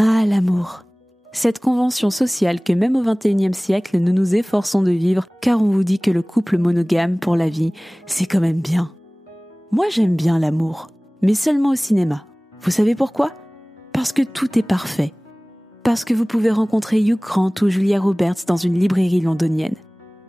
Ah, l'amour. Cette convention sociale que même au XXIe siècle nous nous efforçons de vivre car on vous dit que le couple monogame pour la vie, c'est quand même bien. Moi j'aime bien l'amour, mais seulement au cinéma. Vous savez pourquoi? Parce que tout est parfait. Parce que vous pouvez rencontrer Hugh Grant ou Julia Roberts dans une librairie londonienne.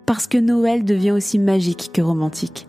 Parce que Noël devient aussi magique que romantique.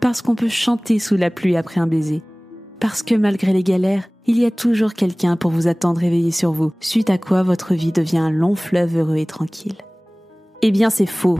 Parce qu'on peut chanter sous la pluie après un baiser. Parce que malgré les galères, il y a toujours quelqu'un pour vous attendre éveillé sur vous, suite à quoi votre vie devient un long fleuve heureux et tranquille. Eh bien c'est faux.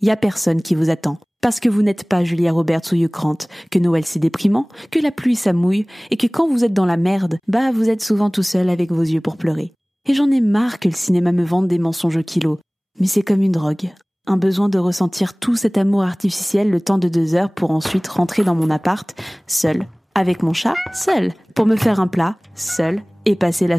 Il y a personne qui vous attend. Parce que vous n'êtes pas Julia Roberts ou Grant, que Noël c'est déprimant, que la pluie ça mouille, et que quand vous êtes dans la merde, bah vous êtes souvent tout seul avec vos yeux pour pleurer. Et j'en ai marre que le cinéma me vende des mensonges au kilo. Mais c'est comme une drogue. Un besoin de ressentir tout cet amour artificiel le temps de deux heures pour ensuite rentrer dans mon appart, seul, avec mon chat, seul, pour me faire un plat, seul, et passer la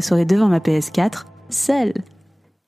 soirée devant ma PS4, seul.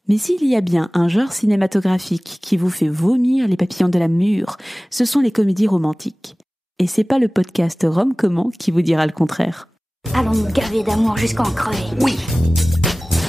Mais s'il y a bien un genre cinématographique qui vous fait vomir les papillons de la mûre, ce sont les comédies romantiques. Et c'est pas le podcast Rome Comment qui vous dira le contraire. Allons nous gaver d'amour jusqu'en crever. Oui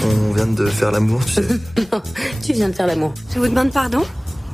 On vient de faire l'amour, tu sais. Non, tu viens de faire l'amour. Je vous demande pardon?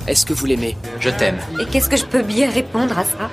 Est-ce que vous l'aimez? Je t'aime. Et qu'est-ce que je peux bien répondre à ça?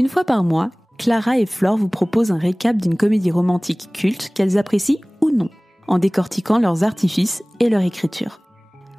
Une fois par mois, Clara et Flore vous proposent un récap d'une comédie romantique culte qu'elles apprécient ou non, en décortiquant leurs artifices et leur écriture.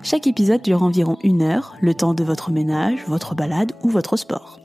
Chaque épisode dure environ une heure, le temps de votre ménage, votre balade ou votre sport.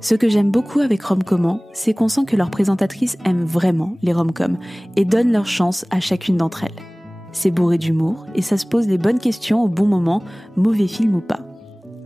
Ce que j'aime beaucoup avec Romcommand, c'est qu'on sent que leurs présentatrices aiment vraiment les romcoms et donnent leur chance à chacune d'entre elles. C'est bourré d'humour et ça se pose les bonnes questions au bon moment, mauvais film ou pas.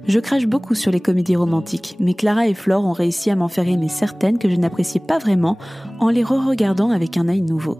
Je crache beaucoup sur les comédies romantiques, mais Clara et Flore ont réussi à m'en faire aimer certaines que je n'appréciais pas vraiment en les re-regardant avec un œil nouveau.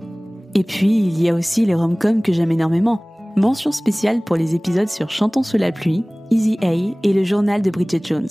Et puis, il y a aussi les rom-coms que j'aime énormément. Mention spéciale pour les épisodes sur Chantons sous la pluie, Easy A et le journal de Bridget Jones.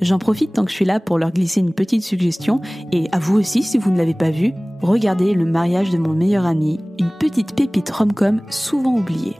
J'en profite tant que je suis là pour leur glisser une petite suggestion, et à vous aussi si vous ne l'avez pas vu, regardez Le mariage de mon meilleur ami, une petite pépite rom-com souvent oubliée.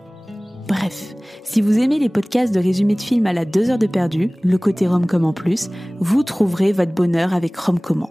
Bref, si vous aimez les podcasts de résumé de films à la 2 heures de perdu, le côté rom-com en plus, vous trouverez votre bonheur avec Rom-Comment.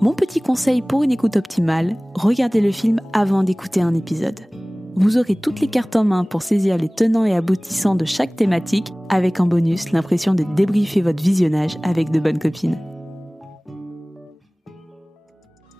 Mon petit conseil pour une écoute optimale, regardez le film avant d'écouter un épisode. Vous aurez toutes les cartes en main pour saisir les tenants et aboutissants de chaque thématique, avec en bonus l'impression de débriefer votre visionnage avec de bonnes copines.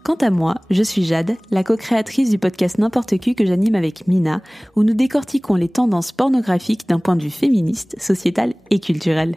Quant à moi, je suis Jade, la co-créatrice du podcast N'importe qui que j'anime avec Mina, où nous décortiquons les tendances pornographiques d'un point de vue féministe, sociétal et culturel.